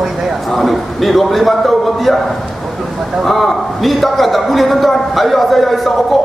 Ha, ni. ni 25 tahun berhenti lah. 25 tahun. Ha, ni takkan tak boleh tuan-tuan. Ayah saya Isa Okok.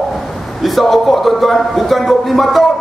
Isa Okok tuan-tuan bukan 25 tahun.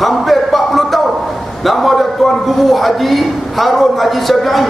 Hampir 40 tahun. Nama dia Tuan Guru Haji Harun Haji Syafi'i.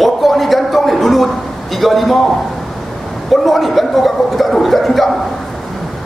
Okok ni gantung ni dulu 35. Penuh ni gantung kat dekat tu, dekat tingkap.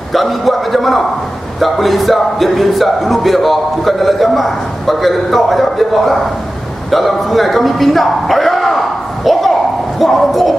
Kami buat macam mana? Tak boleh hisap, dia pergi hisap dulu berak, bukan dalam jaman. Pakai letak aja berak lah dalam sungai kami pindah. Ayah okok buang okok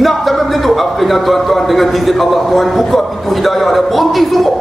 nak sampai macam tu? Akhirnya tuan-tuan dengan izin Allah Tuhan buka pintu hidayah dia berhenti semua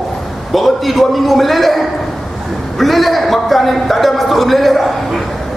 berhenti dua minggu meleleh. Meleleh. Makan ni tak ada masuk meleleh dah.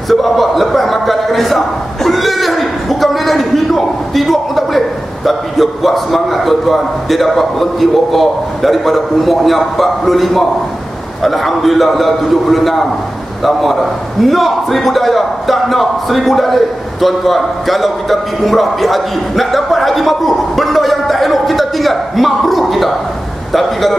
Sebab apa? Lepas makan nak kena hisap meleleh ni. Bukan meleleh ni hidung tidur pun tak boleh. Tapi dia kuat semangat tuan-tuan. Dia dapat berhenti rokok daripada umurnya 45 Alhamdulillah lah 76 Lama dah. Nak seribu daya, tak nak seribu dalih. Tuan-tuan, kalau kita pergi umrah, pergi haji, nak dapat haji mabrur, benda yang tak elok kita tinggal, mabrur kita. Tapi kalau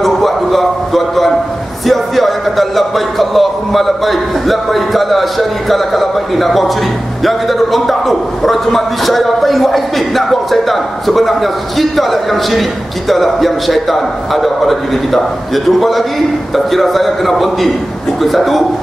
dia buat juga, tuan-tuan, sia-sia yang kata labbaik Allahumma labbaik, labbaik la syarika lak labbaik ni nak buang syirik. Yang kita duk lontak tu, rajman di syayatin wa hizbi, nak buang syaitan. Sebenarnya kita lah yang syirik, kita lah yang syaitan ada pada diri kita. Kita jumpa lagi, tak kira saya kena berhenti. Pukul satu,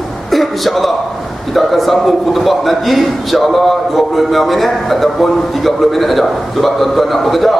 insyaAllah. Kita akan sambung khutbah nanti insyaAllah 25 minit ataupun 30 minit aja. sebab tuan-tuan nak bekerja.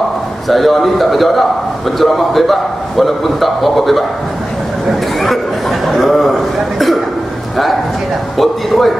Saya ni tak kerja dah. Penceramah bebas walaupun tak berapa bebas. Ha? Oti tu eh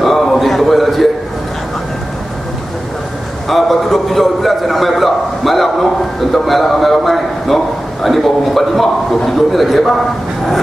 ha, Oti tu eh lah cik Ha, lepas tu 27 bulan saya nak main pula. Malam no? Tentang malam ramai-ramai no? Ha, Ni baru mukadimah 27 ni lagi hebat.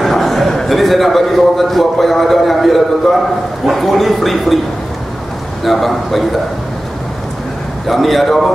Jadi saya nak bagi korang satu Apa yang ada ni ambil lah tuan-tuan. Buku ni free-free. Nah bang, bagi tak? Yang ni ada apa?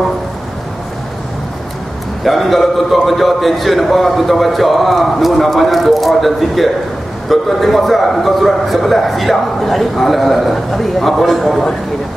Yang ni kalau tuan-tuan kerja Attention apa? Tuan-tuan baca ha, no, Namanya doa dan zikir Tuan-tuan tengok sah muka surat sebelah silam. Alah alah alah. Ha boleh boleh.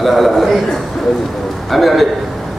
Alah alah alah. Ambil ambil.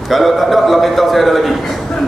Kalau tak ada, dalam kereta saya ada lagi.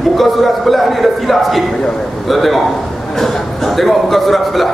Buka surat sebelah ni ada silap sikit. Kita tengok. Tengok buka surat sebelah.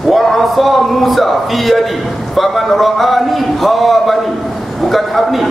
Wa asa Musa fi yadi faman ra'ani habani. Bukan habni.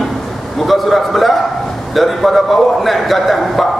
Buka surat sebelah daripada bawah naik ke atas empat.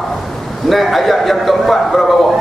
Naik ayat yang keempat berapa bawah.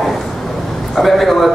Ambil ambil Allah.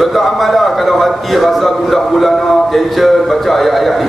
Letak amal lah kalau hati rasa gundah gulana, tension, baca ayat-ayat ni.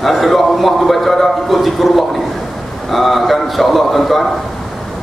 Ha, keluar rumah tu baca dah ikut zikrullah ni. Ha, kan insyaAllah tuan-tuan.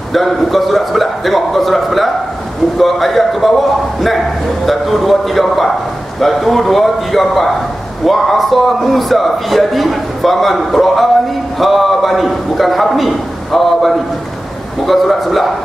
Dan buka surat sebelah. Tengok buka surat sebelah. Buka ayat ke bawah naik satu dua tiga empat. Satu dua tiga empat. Wa asa Musa fi yadi faman ra'ani habani bukan habni habani buka surat sebelah.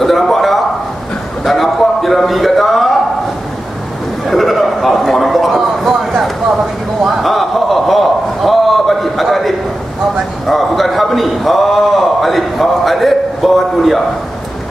Tuan nampak tak? Tak nampak Piramli kata ha, mau nampak ha, ha, ha, ha, ha, ha, bani, ada alif Ha bani. Ha bukan ha bani. Ha alif. Ha alif ba dunia.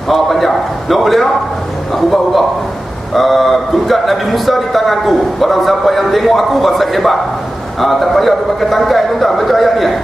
Ha panjang. Nak boleh tak? Ha ubah-ubah. Uh, tungkat Nabi Musa di tanganku Barang siapa yang tengok aku rasa hebat uh, Tak payah tu pakai tangkai pun tak Baca ayat ni eh?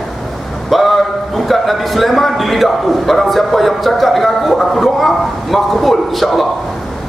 Tungkat Nabi Sulaiman di lidahku Barang siapa yang bercakap dengan aku Aku doa Makbul insyaAllah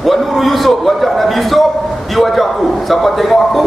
Wa nuru Yusuf Wajah Nabi Yusuf Di wajahku Siapa tengok aku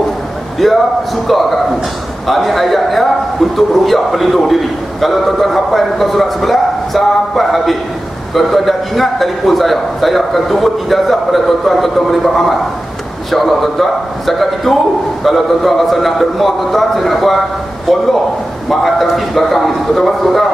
Dia suka kat aku Ha, ini ayatnya untuk rukyah pelindung diri. Kalau tuan-tuan hafal muka surat sebelah sampai habis. Tuan-tuan dah ingat telefon saya. Saya akan turun ijazah pada tuan-tuan tuan-tuan boleh beramal. InsyaAllah tuan-tuan. Setakat itu, kalau tuan-tuan rasa nak derma tuan-tuan, saya nak buat pondok ma'at tafis belakang ni. Tuan-tuan masuk tak?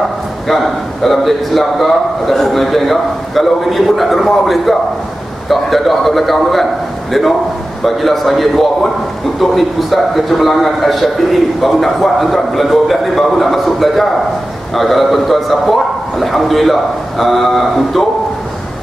Kan? Dalam jadi Islam ke? Ataupun pemimpin ke? Kalau orang ni pun nak derma boleh tak? Tak jadah ke belakang tu kan? Leno? Bagilah saya dua pun untuk ni pusat kecemerlangan Al-Syafi'i baru nak buat tuan bulan 12 ni baru nak masuk belajar. Ha, kalau tuan-tuan support Alhamdulillah ha, untuk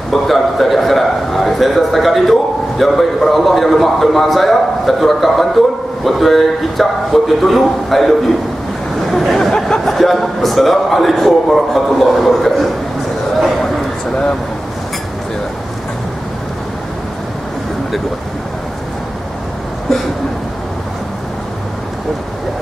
bekal kita di akhirat. Ha, saya rasa setakat itu yang baik kepada Allah yang lemah kelemahan saya satu rakam pantun botol kicap botol tuyu I love you. Sekian. Assalamualaikum warahmatullahi wabarakatuh. Assalamualaikum. Ada dua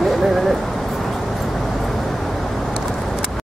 Niin, niin, niin.